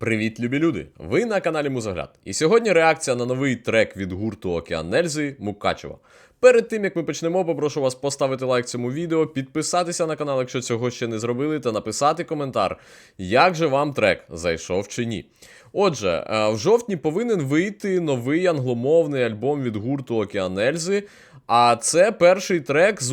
Привіт, любі люди! Ви на каналі Музогляд. І сьогодні реакція на новий трек від гурту Океан Нельзи Мукачева. Перед тим як ми почнемо, попрошу вас поставити лайк цьому відео, підписатися на канал, якщо цього ще не зробили, та написати коментар, як же вам трек зайшов чи ні. Отже, е, в жовтні повинен вийти новий англомовний альбом від гурту Океан Нельзи. А це перший трек з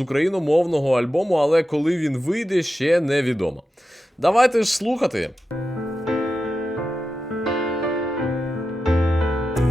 україномовного альбому, але коли він вийде, ще невідомо. Давайте ж слухати.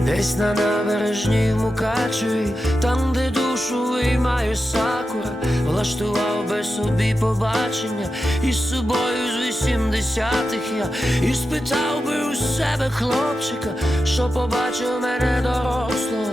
Десь на набережній в Мукачеві, там, де душу виймає сакура, влаштував би собі побачення із собою з вісімдесятих я і спитав би у себе хлопчика, що побачив мене дорослого,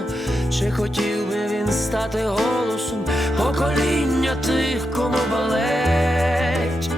чи хотів би він стати голосом покоління тих, кому болить.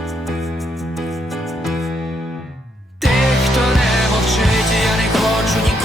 Тих, хто не мовчить, я не хочу ніколи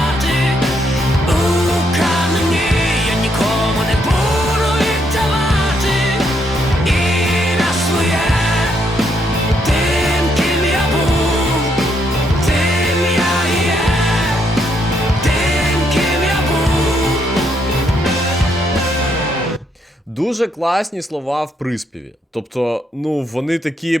Дуже класні слова в приспіві. Тобто, ну, вони такі.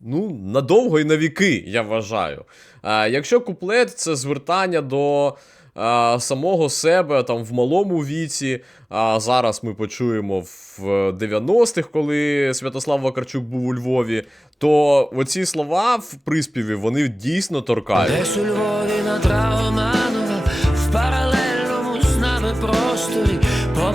Ну, надовго і на віки, я вважаю. А, якщо куплет це звертання до а, самого себе там в малому віці, а зараз ми почуємо в 90-х, коли Святослав Вакарчук був у Львові, то оці слова в приспіві вони дійсно торкають. Десь у Львові на Драгоманова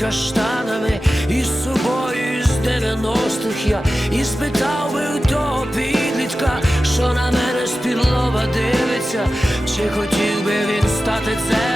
побалакав і з каштанами собою з 90-х я і спитав би у того підлітка, що на мене з-під дивиться, чи хотів би він стати дзеркалом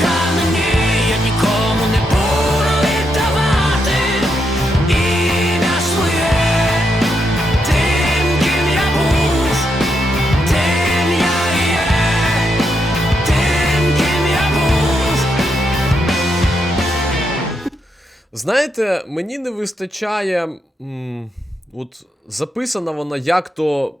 Знаєте, мені не вистачає. М, от записана вона як то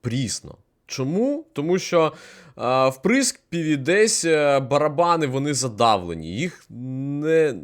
прісно. Чому? Тому що а, в приспіві десь е, барабани вони задавлені, їх не,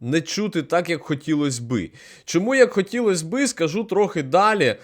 не чути так, як хотілося би. Чому як хотілося би, скажу трохи далі.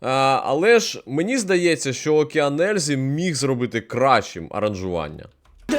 А, але ж мені здається, що Океан Ельзі міг зробити кращим аранжування.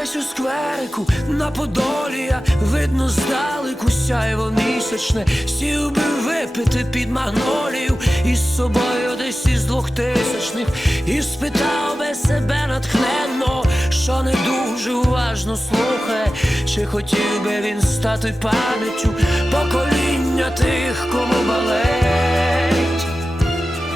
Десь у скверику на подолі видно здалеку сяйво місячне, сів би випити під магнолію із собою десь із двохтисячних, і спитав би себе натхненно, що не дуже уважно слухає, чи хотів би він стати пам'яттю покоління тих, кому болить.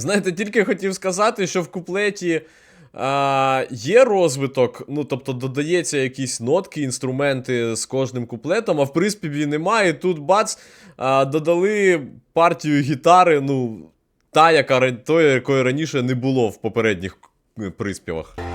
Знаєте, тільки хотів сказати, що в куплеті а, є розвиток, ну тобто додається якісь нотки, інструменти з кожним куплетом, а в приспіві немає. Тут бац, а, додали партію гітари, ну, та, яка той, якої раніше не було в попередніх е, приспівах.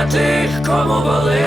Покоління тих, кому болить.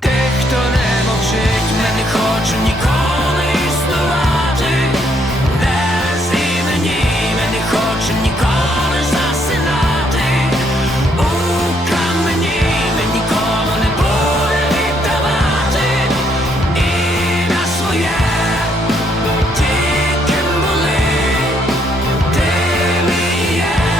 Тих, хто не мовчить, ми не хоче ніколи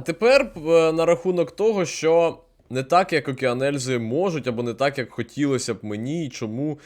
А тепер е, на рахунок того, що не так, як океанельзи можуть, або не так, як хотілося б мені, і чому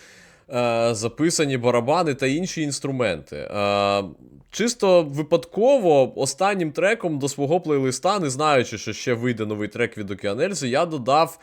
е, записані барабани та інші інструменти. Е, чисто випадково останнім треком до свого плейлиста, не знаючи, що ще вийде новий трек від океанельзи, я додав.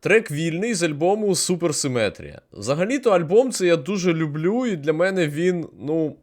Трек вільний з альбому Суперсиметрія. Взагалі-то альбом це я дуже люблю, і для мене він, ну.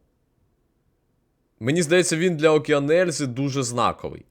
Мені здається, він для Океанельзи дуже знаковий.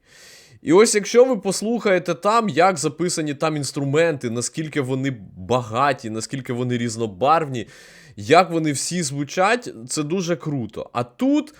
І ось якщо ви послухаєте там, як записані там інструменти, наскільки вони багаті, наскільки вони різнобарвні, як вони всі звучать, це дуже круто. А тут,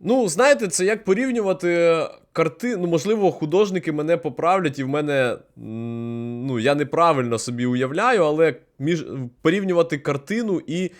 ну, знаєте, це як порівнювати картину. Ну, можливо, художники мене поправлять, і в мене, ну, я неправильно собі уявляю, але між, порівнювати картину і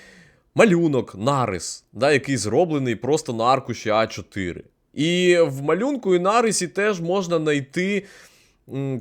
малюнок, нарис, да, який зроблений просто на аркуші А4. І в малюнку і нарисі теж можна знайти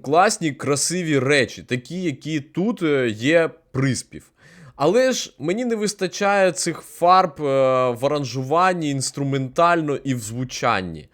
класні, красиві речі, такі, які тут е, є приспів. Але ж мені не вистачає цих фарб е, в аранжуванні, інструментально і в звучанні.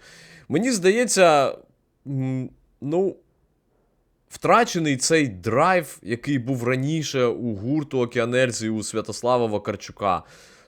Мені здається, ну, втрачений цей драйв, який був раніше у гурту Океанельзи і у Святослава Вакарчука.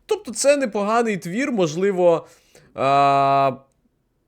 Тобто, це непоганий твір, можливо, а,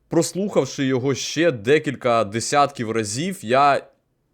прослухавши його ще декілька десятків разів, я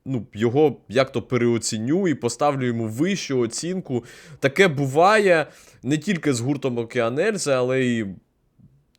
ну, його як-то переоціню і поставлю йому вищу оцінку. Таке буває не тільки з гуртом Океанельзи, але й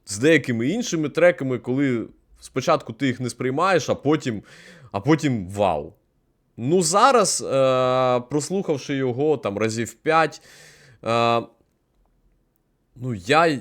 з деякими іншими треками, коли спочатку ти їх не сприймаєш, а потім, а потім вау. Ну, зараз, е, прослухавши його там разів 5, е, ну, я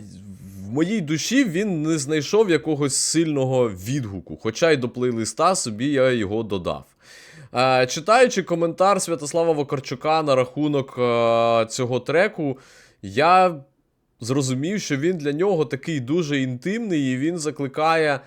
в моїй душі він не знайшов якогось сильного відгуку, хоча й до плейлиста собі я його додав. Е, читаючи коментар Святослава Вакарчука на рахунок е, цього треку, я зрозумів, що він для нього такий дуже інтимний, і він закликає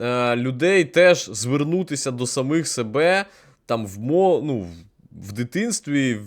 е, людей теж звернутися до самих себе там в, мо, ну, в дитинстві,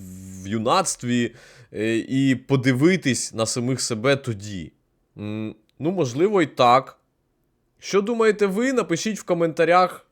в юнацтві, е, і подивитись на самих себе тоді. Ну, можливо, і так. Що думаєте ви? Напишіть в коментарях.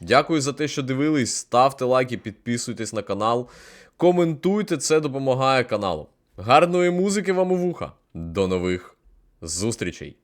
Дякую за те, що дивились. Ставте лайки, підписуйтесь на канал, коментуйте, це допомагає каналу. Гарної музики вам у вуха. До нових зустрічей!